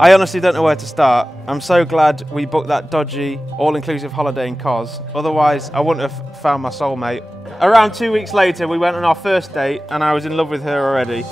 I honestly don't know where to start. I'm so glad we booked that dodgy, all-inclusive holiday in Cos. Otherwise, I wouldn't have found my soulmate. Around two weeks later, we went on our first date and I was in love with her already.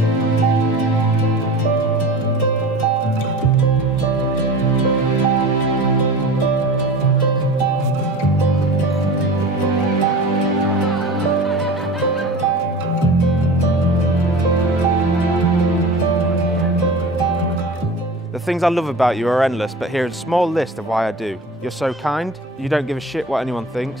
The things I love about you are endless, but here's a small list of why I do. You're so kind, you don't give a shit what anyone thinks.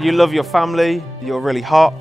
You love your family, you're really hot.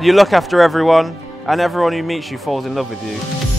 You look after everyone, and everyone who meets you falls in love with you.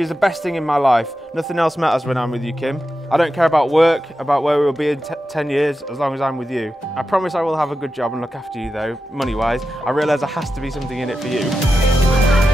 She's the best thing in my life. Nothing else matters when I'm with you, Kim. I don't care about work, about where we'll be in 10 years, as long as I'm with you. I promise I will have a good job and look after you though, money-wise. I realise there has to be something in it for you.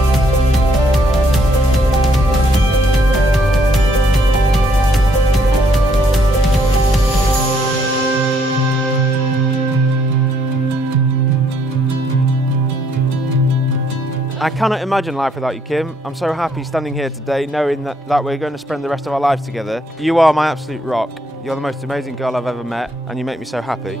I cannot imagine life without you, Kim. I'm so happy standing here today knowing that, that we're going to spend the rest of our lives together. You are my absolute rock. You're the most amazing girl I've ever met, and you make me so happy.